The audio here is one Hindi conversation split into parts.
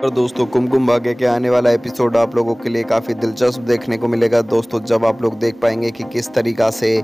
और दोस्तों, कुमकुम भाग्य के आने वाला एपिसोड आप लोगों के लिए काफ़ी दिलचस्प देखने को मिलेगा। दोस्तों, जब आप लोग देख पाएँगे कि किस तरीक़ा से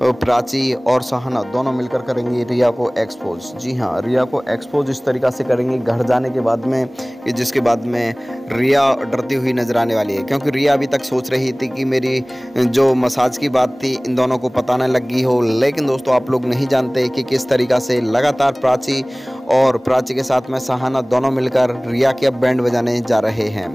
प्राची और सहाना दोनों मिलकर करेंगी रिया को एक्सपोज जी हाँ रिया को एक्सपोज इस तरीक़ा से करेंगी घर जाने के बाद में, कि जिसके बाद में रिया डरती हुई नज़र आने वाली है। क्योंकि रिया अभी तक सोच रही थी कि मेरी जो मसाज की बात थी, इन दोनों को पता न लगी हो। लेकिन दोस्तों, आप लोग नहीं जानते कि किस तरीक़ा से लगातार प्राची और प्राची के साथ में सहाना दोनों मिलकर रिया के अब बैंड बजाने जा रहे हैं।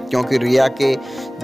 क्योंकि रिया के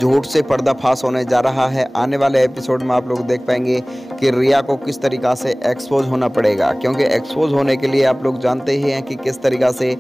झूठ से पर्दाफाश होने जा रहा है। आने वाले एपिसोड में आप लोग देख पाएँगे कि रिया को किस तरीक़ा से एक्सपोज होना पड़ेगा। क्योंकि एक्सपोज होने के लिए आप लोग जानते ही हैं कि किस तरीक़ा से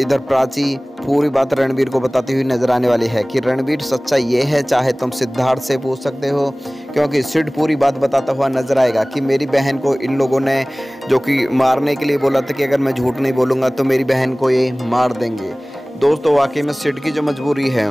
इधर प्राची पूरी बात रणबीर को बताती हुई नज़र आने वाली है कि रणबीर, सच्चा ये है, चाहे तुम सिद्धार्थ से पूछ सकते हो, क्योंकि सिड पूरी बात बताता हुआ नज़र आएगा कि मेरी बहन को इन लोगों ने जो कि मारने के लिए बोला था कि अगर मैं झूठ नहीं बोलूँगा तो मेरी बहन को ये मार देंगे। दोस्तों, वाकई में सिड की जो मजबूरी है,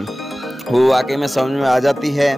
वो वाकई में समझ में आ जाती है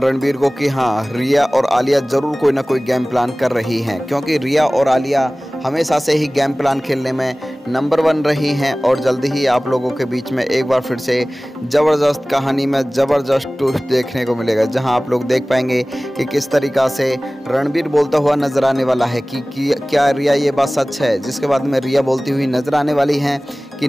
रणबीर को कि हाँ रिया और आलिया ज़रूर कोई ना कोई गेम प्लान कर रही हैं, क्योंकि रिया और आलिया हमेशा से ही गेम प्लान खेलने में नंबर वन रही हैं और जल्दी ही आप लोगों के बीच में एक बार फिर से ज़बरदस्त कहानी में ज़बरदस्त ट्विस्ट देखने को मिलेगा जहाँ आप लोग देख पाएँगे कि किस तरीक़ा से रणबीर बोलता हुआ नज़र आने वाला है कि, कि क्या रिया ये बात सच है? जिसके बाद में रिया बोलती हुई नज़र आने वाली हैं कि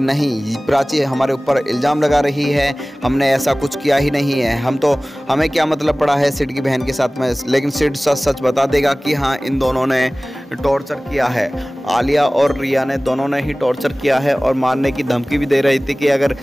नहीं प्राची हमारे ऊपर इल्ज़ाम लगा रही है हमने ऐसा कुछ किया ही नहीं है हम तो हमें क्या मतलब पड़ा है सिड की बहन के साथ में? लेकिन सिड सच सच बता देगा कि हाँ इन दोनों ने टॉर्चर किया है। आलिया और रिया ने दोनों ने ही टॉर्चर किया है और मारने की धमकी भी दे रही थी कि अगर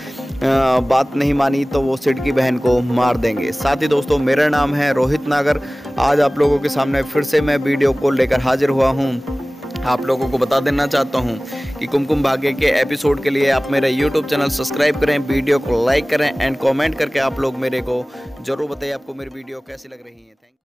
बात नहीं मानी तो वो सिड की बहन को मार देंगे। साथ ही दोस्तों, मेरा नाम है रोहित नागर। आज आप लोगों के सामने फिर से मैं वीडियो को लेकर हाजिर हुआ हूँ। आप लोगों को बता देना चाहता हूँ कि कुमकुम भाग्य के एपिसोड के लिए आप मेरा यूट्यूब चैनल सब्सक्राइब करें, वीडियो को लाइक करें एंड कमेंट करके आप लोग मेरे को ज़रूर बताइए आपको मेरी वीडियो कैसी लग रही है। थैंक